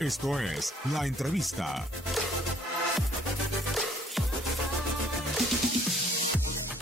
Esto es La Entrevista.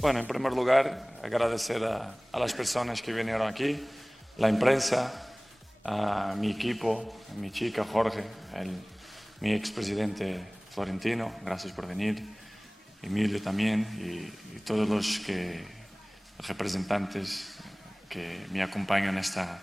Bueno, en primer lugar, agradecer a, a las personas que vinieron aquí, la imprensa, a mi equipo, a mi chica Jorge, el, mi expresidente Florentino, gracias por venir, Emilio también y, y todos los, que, los representantes que me acompañan en, esta,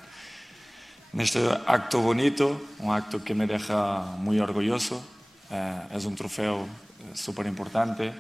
en este acto bonito, un acto que me deja muy orgulloso. Eh, es un trofeo súper importante.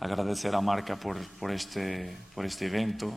Agradecer a Marca por, este, por este evento,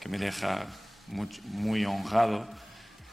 que me deja muy, honrado.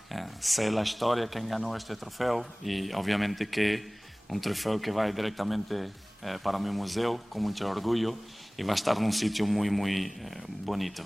Eh, sé la historia quien ganó este trofeo y obviamente que un trofeo que va directamente eh, para mi museo con mucho orgullo y va a estar en un sitio muy, muy eh, bonito.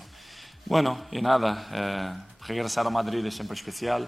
Bueno, y nada, eh, regresar a Madrid es siempre especial,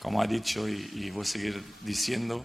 como ha dicho y, voy a seguir diciendo,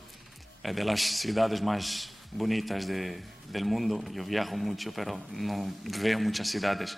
eh, de las ciudades más bonitas de, del mundo. Yo viajo mucho, pero no veo muchas ciudades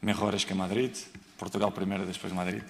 mejores que Madrid. Portugal primero, después Madrid,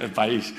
el país.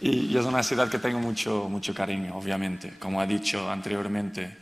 Y, y es una ciudad que tengo mucho, mucho cariño, obviamente, como ha dicho anteriormente,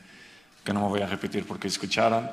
que no me voy a repetir porque escucharan,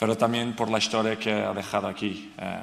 pero también por la historia que ha dejado aquí. Eh,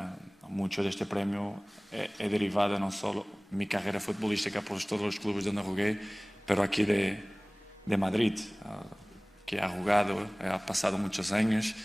mucho de este premio he, he, derivado no solo mi carrera futbolística por todos los clubes donde jugué, pero aquí de, de Madrid, uh, que ha jugado, ha pasado muchos años,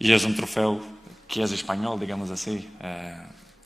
y es un trofeo que es español, digamos así,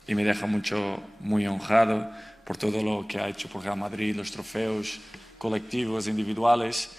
y me deja mucho, muy honrado por todo lo que ha hecho por Real Madrid, los trofeos colectivos, individuales,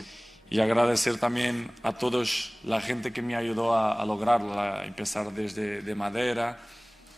y agradecer también a todos la gente que me ayudó a, a lograrlo, a empezar desde de Madera,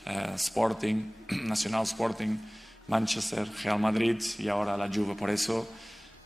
uh, Sporting, Nacional Sporting, Manchester, Real Madrid y ahora la Juve. Por eso,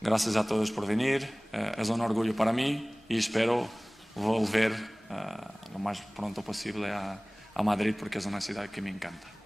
gracias a todos por venir, uh, es un orgullo para mí y espero volver uh, lo más pronto posible a, a Madrid porque es una ciudad que me encanta.